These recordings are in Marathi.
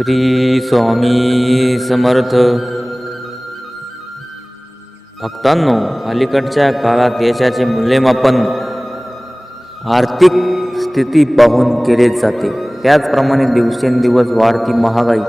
श्री स्वामी समर्थ. भक्तांनो अलीकडच्या काळात यशाचे मूल्यमापन आर्थिक स्थिती पाहून केले जाते. त्याचप्रमाणे दिवसेंदिवस वाढती महागाई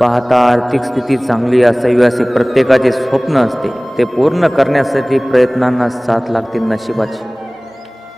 पाहता आर्थिक स्थिती चांगली असावी असे प्रत्येकाचे स्वप्न असते. ते पूर्ण करण्यासाठी प्रयत्नांना साथ लागते नशिबाची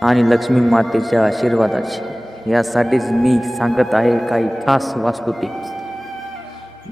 आणि लक्ष्मी मातेच्या आशीर्वादाची. यासाठीच मी सांगत आहे काही खास वास्तू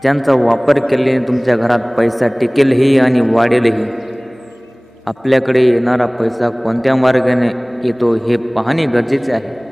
ज्यांचा वापर केल्याने तुमच्या घरात पैसा टिकेलही आणि वाढेलही. आपल्याकडे येणारा पैसा कोणत्या मार्गाने येतो हे पाहणे गरजेचे आहे.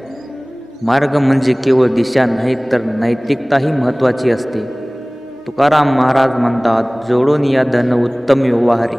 मार्ग म्हणजे केवळ दिशा नाही तर नैतिकताही महत्त्वाची असते. तुकाराम महाराज म्हणतात जोडून या धन उत्तम व्यवहारे.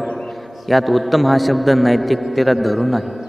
यात उत्तम हा शब्द नैतिकतेला धरून आहे.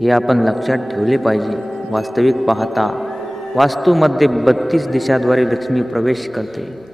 हे आपण लक्षात ठेवले पाहिजे. वास्तविक पाहता वास्तूमध्ये बत्तीस दिशाद्वारे लक्ष्मी प्रवेश करते.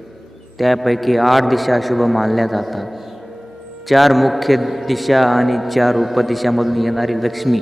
त्यापैकी आठ दिशा शुभ मानल्या जातात. चार मुख्य दिशा आणि चार उपदिशामधून येणारी लक्ष्मी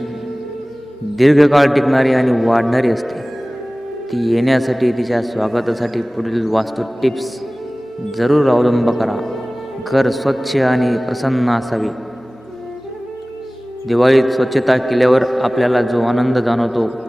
दीर्घकाळ टिकणारी आणि वाढणारी असते. ती येण्यासाठी तिच्या स्वागतासाठी पुढील वास्तू टिप्स जरूर अवलंब करा. घर स्वच्छ आणि प्रसन्न असावे. दिवाळीत स्वच्छता केल्यावर आपल्याला जो आनंद जाणवतो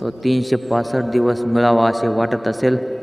तो तीनशे पासष्ट दिवस मिळावा असे वाटत असेल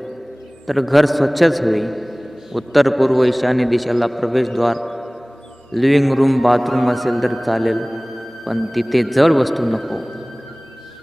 तर घर स्वच्छच होईल उत्तर पूर्व ईशान्य दिशेला प्रवेशद्वार लिव्हिंग रूम बाथरूम असेल तर चालेल पण तिथे जड वस्तू नको.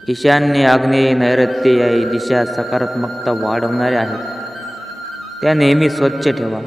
ईशान्य आग्नेय नैऋत्य या दिशा सकारात्मकता वाढवणाऱ्या आहेत. त्या नेहमी स्वच्छ ठेवा.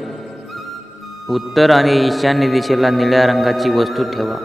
उत्तर आणि ईशान्य दिशेला निळ्या रंगाची वस्तू ठेवा.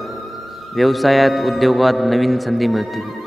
व्यवसायात उद्योगात नवीन संधी मिळतील.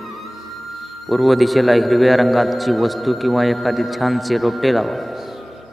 पूर्व दिशेला हिरव्या रंगाची वस्तू किंवा एखादे छानसे रोपटे लावा.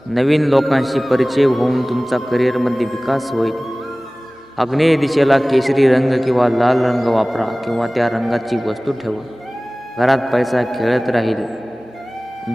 नवीन लोकांशी परिचय होऊन तुमचा करिअरमध्ये विकास होईल. आग्नेय दिशेला केशरी रंग किंवा लाल रंग वापरा किंवा त्या रंगाची वस्तू ठेवा. घरात पैसा खेळत राहील.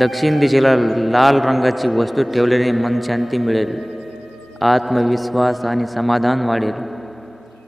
दक्षिण दिशेला लाल रंगाची वस्तू ठेवल्याने मनशांती मिळेल. आत्मविश्वास आणि समाधान वाढेल.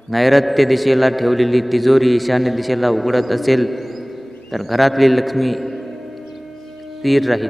नैऋत्य दिशेला ठेवलेली तिजोरी ईशान्य दिशेला उघडत असेल तर घरातली लक्ष्मी स्थिर राहील.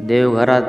देवघरात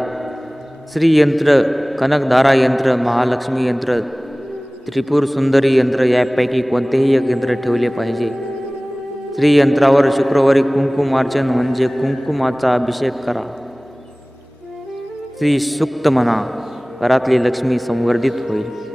श्रीयंत्र कनकधारा यंत्र महालक्ष्मी यंत्र त्रिपुर सुंदरी यंत्र यापैकी कोणतेही एक यंत्र ठेवले पाहिजे. श्रीयंत्रावर शुक्रवारी कुंकुमार्चन म्हणजे कुंकुमाचा अभिषेक करा. श्री सुक्त म्हणा घरातली लक्ष्मी संवर्धित होईल.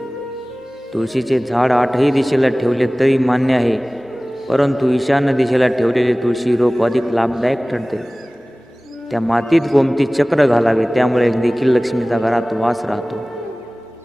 तुळशीचे झाड आठही दिशेला ठेवले तरी मान्य आहे. परंतु ईशान्य दिशेला ठेवलेले तुळशी रोप अधिक लाभदायक ठरते. त्या मातीत गोमती चक्र घालावे त्यामुळे देखील लक्ष्मीचा घरात वास राहतो.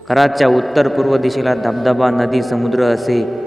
घराच्या उत्तर पूर्व दिशेला धबधबा नदी समुद्र असे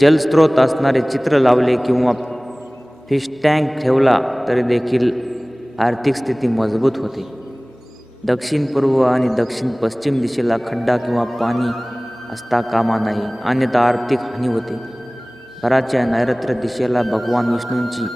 जलस्रोत असणारे चित्र लावले किंवा फिश टँक ठेवला तरी देखील आर्थिक स्थिती मजबूत होते. दक्षिण पूर्व आणि दक्षिण पश्चिम दिशेला खड्डा किंवा पाणी असता कामा नाही अन्यथा आर्थिक हानी होते. घराच्या नैऋत्य दिशेला भगवान विष्णूंची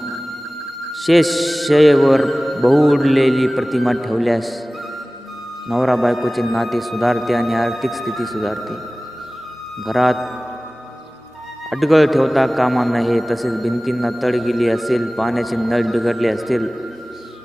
शेषयेवर बहुडलेली प्रतिमा ठेवल्यास नवरा बायकोचे नाते सुधारते आणि आर्थिक स्थिती सुधारते. घरात अटगळ ठेवता कामा नये तसेच भिंतींना तड गेली असेल पाण्याचे नळ बिघडले असतील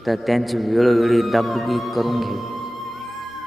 तर त्यांची वेळोवेळी डागडुगी करून घे.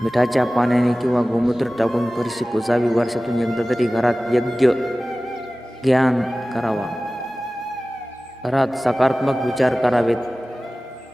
मिठाच्या पाण्याने किंवा गोमूत्र टाकून फरशी पुजावी वर्षातून एकदा तरी घरात यज्ञ ज्ञान करावा. घरात सकारात्मक विचार करावेत.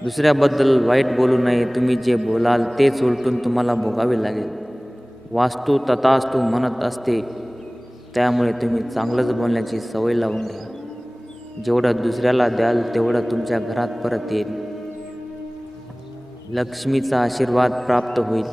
दुसऱ्याबद्दल वाईट बोलू नये. तुम्ही जे बोलाल तेच उलटून तुम्हाला भोगावे लागेल. वास्तू तथास्तू म्हणत असते. त्यामुळे तुम्ही चांगलंच बोलण्याची सवय लावून घ्या. जेवढं दुसऱ्याला द्याल तेवढं तुमच्या घरात परत येईल. लक्ष्मीचा आशीर्वाद प्राप्त होईल.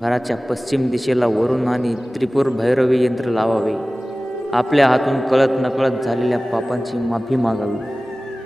घराच्या पश्चिम दिशेला वरून आणि त्रिपुर भैरवी यंत्र लावावे. आपल्या हातून कळत नकळत झालेल्या पापांची माफी मागावी.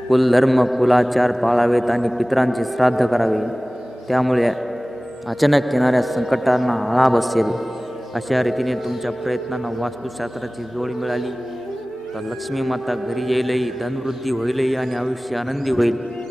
कुलधर्म कुलाचार पाळावेत आणि पितरांचे श्राद्ध करावे. त्यामुळे अचानक येणाऱ्या संकटांना आळा बसेल. अशा रीतीने तुमच्या प्रयत्नांना वास्तुशास्त्राची जोड मिळाली. तर लक्ष्मी माता घरी येईलही धनवृद्धी होईलही आणि आयुष्य आनंदी होईल.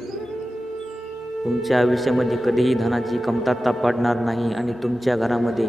तुमच्या आयुष्यामध्ये कधीही धनाची कमतरता पडणार नाही आणि तुमच्या घरामध्ये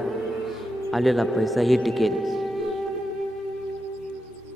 आलेला पैसाही टिकेल.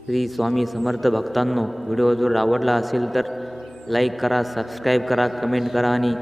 श्री स्वामी समर्थ भक्तांनो व्हिडिओ जर आवडला असेल तर लाईक करा सबस्क्राईब करा कमेंट करा आणि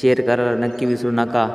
शेअर करायला नक्की विसरू नका.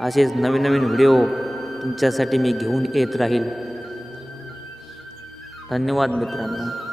असेच नवीन नवीन व्हिडिओ तुमच्यासाठी मी घेऊन येत राहील. धन्यवाद मित्रांनो.